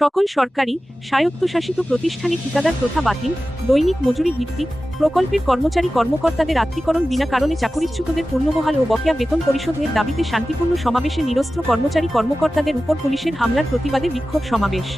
সকল সরকারি, স্বায়ত্তশাসিত প্রতিষ্ঠানে ঠিকাদার প্রথা বাতিল, দৈনিক মজুরি ভিত্তিক, প্রকল্পের কর্মচারী কর্মকর্তাদের আত্মীকরণ বিনা কারণে চাকরিচ্যুতদের পূর্ণবহাল ও বকেয়া বেতন পরিশোধের দাবিতে শান্তিপূর্ণ সমাবেশে নিরস্ত্র কর্মচারী কর্মকর্তাদের উপর পুলিশের হামলার প্রতিবাদে বিক্ষোভ সমাবেশ।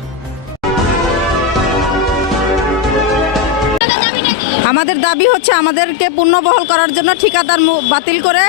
আমাদের দাবি হচ্ছে আমাদেরকে পুনর্বহাল করার জন্য ঠিকাদার বাতিল করে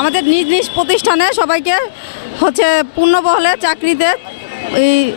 আমাদের নিজ নিজ প্রতিষ্ঠানে সবাইকে হচ্ছে পুনর্বহলে চাকরিতে এই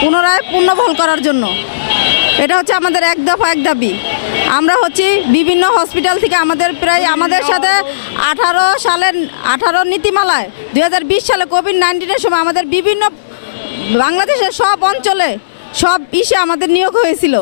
পুনরায় পুনর্বহাল করার জন্য। এটা হচ্ছে আমাদের এক দফা এক দাবি। আমরা হচ্ছি বিভিন্ন হসপিটাল থেকে আমাদের প্রায় আমাদের সাথে আঠারো সালের, আঠারো নীতিমালায় দু হাজার বিশ সালে কোভিড নাইন্টিনের সময় আমাদের বিভিন্ন বাংলাদেশের সব অঞ্চলে সব ইসে আমাদের নিয়োগ হয়েছিল।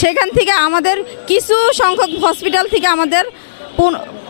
সেখান থেকে আমাদের কিছু সংখ্যক হসপিটাল থেকে আমাদের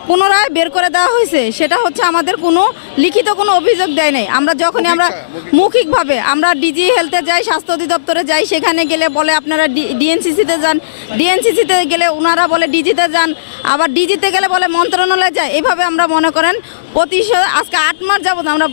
পুনরায় বের করে দেওয়া হয়েছে সেটা হচ্ছে আমাদের কোনো লিখিত কোনো অভিযোগ দেয় নাই। আমরা যখনই আমরা মৌখিকভাবে আমরা ডিজি হেলথে যাই স্বাস্থ্য অধিদপ্তরে যাই সেখানে গেলে বলে আপনারা ডিএনসিসিতে যান ডিএনসিসিতে গেলে ওনারা বলে ডিজিতে যান আবার ডিজিতে গেলে বলে মন্ত্রণালয়ে যায়। এভাবে আমরা মনে করেন প্রতি স- আজকে আট মাস যাবত আমরা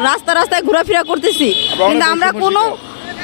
রাস্তা রাস্তায় ঘোরাফেরা করতেছি। কিন্তু আমরা কোনো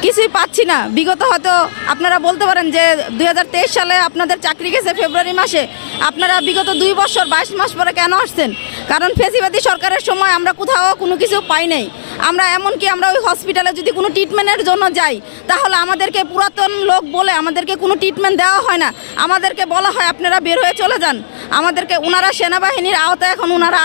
কিছুই পাচ্ছি না। বিগত হয়তো আপনারা বলতে পারেন যে দু হাজার তেইশ সালে আপনাদের চাকরি গেছে ফেব্রুয়ারি মাসে। আপনারা বিগত দুই বছর, বাইশ মাস পরে কেন আসছেন? কারণ ফেসিবাদী সরকারের সময় আমরা কোথাও কোনো কিছু পাই নাই। আমরা এমনকি আমরা ওই হসপিটালে যদি কোনো ট্রিটমেন্টের জন্য যাই, তাহলে আমাদেরকে পুরাতন লোক বলে আমাদেরকে কোনো ট্রিটমেন্ট দেওয়া হয় না। আমাদেরকে বলা হয়, আপনারা বের হয়ে চলে যান। আমাদেরকে ওনারা সেনাবাহিনীর আওতায় এখন ওনারা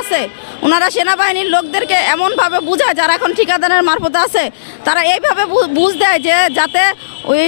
আছে। ওনারা সেনাবাহিনীর লোকদেরকে এমনভাবে বুঝায়, যারা এখন ঠিকাদারের মারফত আছে, তারা এইভাবে বুঝ দেয় যে যাতে ওই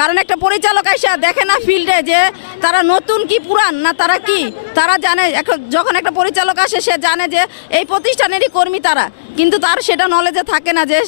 কারণ একটা পরিচালক আইসা দেখে না ফিল্ডে যে তারা নতুন কি পুরান না তারা কি? তারা জানে, এখন যখন একটা পরিচালক আসে, সে জানে যে এই প্রতিষ্ঠানেরই কর্মী তারা। কিন্তু তার সেটা নলেজে থাকে না যে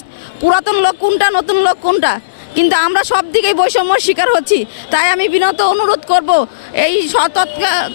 পুরাতন লোক কোনটা, নতুন লোক কোনটা। কিন্তু আমরা সব দিকেই বৈষম্যর শিকার হচ্ছি। তাই আমি বিনত অনুরোধ করব এই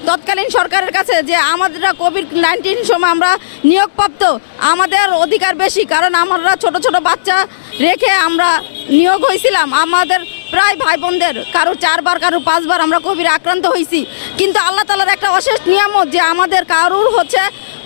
তৎকালীন সরকারের কাছে যে আমাদের কোভিড নাইন্টিন সময় আমরা নিয়োগপ্রাপ্ত, আমাদের অধিকার বেশি। কারণ আমরা ছোট ছোট বাচ্চা রেখে আমরা নিয়োগ হয়েছিলাম। আমাদের প্রায় ভাই বোনদের কারও চারবার কারও পাঁচবার আমরা কোভিড আক্রান্ত হয়েছি কিন্তু আল্লাহ তালার একটা অশেষ নিয়ামত যে আমাদের কারুর হচ্ছে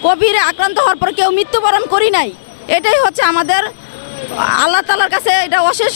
কোভিডে আক্রান্ত হওয়ার পর কেউ মৃত্যুবরণ করি নাই। এটাই হচ্ছে আমাদের আল্লাহ তালার কাছে এটা অশেষ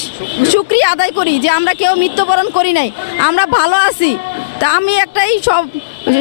শুক্রিয়া আদায় করি যে আমরা কেউ মৃত্যুবরণ করি নাই। আমরা ভালো আছি। তা আমি একটাই সব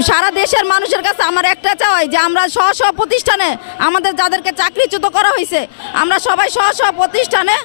সারা দেশের মানুষের কাছে আমার একটা চাওয়াই যে আমরা স্ব স্ব প্রতিষ্ঠানে আমাদের যাদেরকে চাকরিচ্যুত করা হয়েছে আমরা সবাই স্ব স্ব প্রতিষ্ঠানে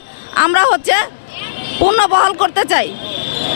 আমরা হচ্ছে পূর্ণবহাল করতে চাই।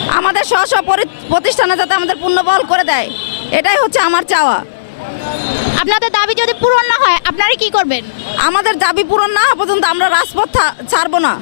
আমাদের স্ব স্ব পরি- প্রতিষ্ঠানে যাতে আমাদের পূর্ণবহাল করে দেয়। এটাই হচ্ছে আমার চাওয়া। আপনাদের দাবি যদি পূরণ না হয় আপনারা কি করবেন? আমাদের দাবি পূরণ না হওয়া পর্যন্ত আমরা রাজপথ ছাড়বো না।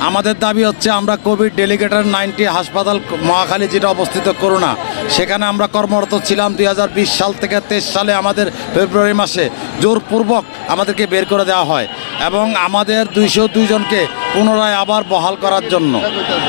আমাদের দাবি হচ্ছে আমরা কোভিড ডেলিগেটর নাইনটি হাসপাতাল মহাখালী যেটা অবস্থিত করোনা সেখানে আমরা কর্মরত ছিলাম দুই হাজার বিশ সাল থেকে তেইশ সালে আমাদের ফেব্রুয়ারি মাসে। জোরপূর্বক আমাদেরকে বের করে দেওয়া হয় এবং আমাদের দুইশো দুইজনকে পুনরায় আবার বহাল করার জন্য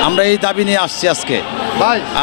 আমরা এই দাবি নিয়ে আসছি আজকে।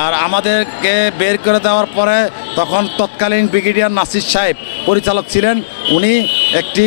আর আমাদেরকে বের করে দেওয়ার পরে তখন তৎকালীন ব্রিগেডিয়ার নাসির সাহেব পরিচালক ছিলেন। উনি একটি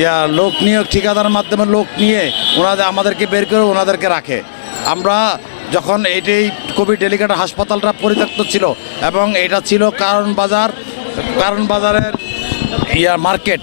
ইয়া লোক নিয়োগ ঠিকাদার মাধ্যমে লোক নিয়ে ওনাদের আমাদেরকে বের করে ওনাদেরকে রাখে। আমরা যখন এটাই কোভিড ডেলিগেট হাসপাতালটা পরিত্যক্ত ছিল এবং এটা ছিল কারণ বাজার, কারণ বাজারের ইয়া মার্কেট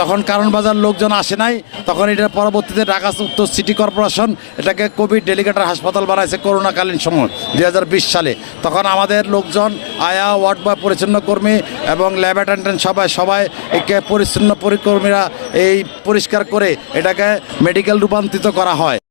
তখন কারণ বাজার লোকজন আসে নাই, তখন এটা পরবর্তীতে ঢাকা উত্তর সিটি কর্পোরেশন এটাকে কোভিড ডেলিগেটার হাসপাতাল বানাইছে করোনাকালীন সময় দু হাজার বিশ সালে। তখন আমাদের লোকজন আয়া ওয়ার্ড বয় পরিচ্ছন্ন কর্মী এবং ল্যাব অ্যাটেন্ডেন্ট সবাই সবাই একে পরিচ্ছন্ন পরিকর্মীরা এই পরিষ্কার করে এটাকে মেডিকেল রূপান্তরিত করা হয়।